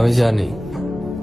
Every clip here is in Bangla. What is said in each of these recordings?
আমি জানি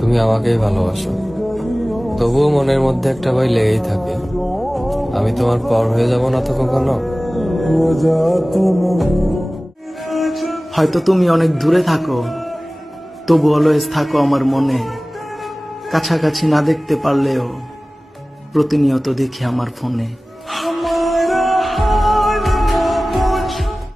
তুমি আমাকেই ভালোবাসো। তবুও মনের মধ্যে একটা ভয় লেগেই থাকে। আমি তোমার পর হয়ে যাব না তো কখনো? হয়তো তুমি অনেক দূরে থাকো তবু অলওয়েজ থাকো আমার মনে। কাছাকাছি না দেখতে পারলেও প্রতিনিয়ত দেখি আমার ফোনে।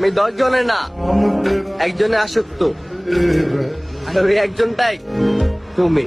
আমি দশ জনে না একজনে আসক্ত। আর ওই একজনটাই তুমি।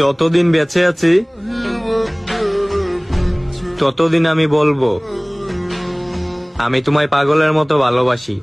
যতদিন বেঁচে আছি ততদিন আমি বলব আমি তোমায় পাগলের মতো ভালোবাসি।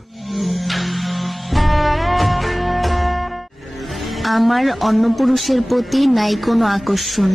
আমার অন্য পুরুষের প্রতি নাই কোনো আকর্ষণ।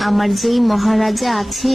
আমার যেই মহারাজা আছে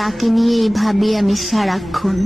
তাকে নিয়েই ভাবি আমি সারাক্ষণ।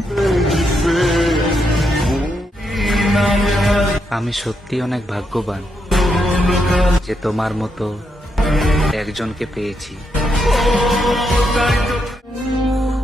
আমি সত্যি অনেক ভাগ্যবান যে তোমার মতো একজনকে পেয়েছি।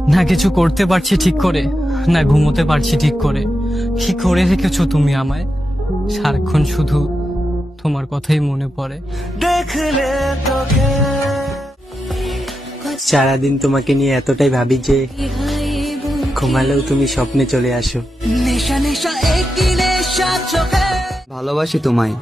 না কিছু করতে পারছি ঠিক করে না ঘুমোতে পারছি ঠিক করে। কি করে রেখেছো তুমি আমায়? সারাক্ষণ শুধু তোমার কথাই মনে পড়ে। সারাদিন তোমাকে নিয়ে এতটাই ভাবি যে ঘুমালেও তুমি স্বপ্নে চলে আসো। ভালোবাসি তোমায়।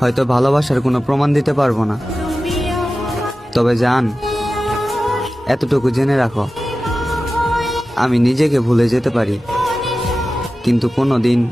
হয়তো ভালোবাসার কোনো প্রমাণ দিতে পারব না। তবে জান এতটুকু জেনে রাখো আমি নিজেকে ভুলে যেতে পারি। কিন্তু কোনো দিন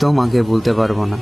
তোমাকে ভুলতে পারব না।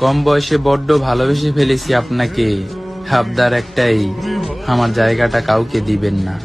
কম বয়সে বড্ড ভালোবেসে ফেলেছি আপনাকে। হাবদার একটাই। আমার জায়গাটা কাউকে দিবেন না।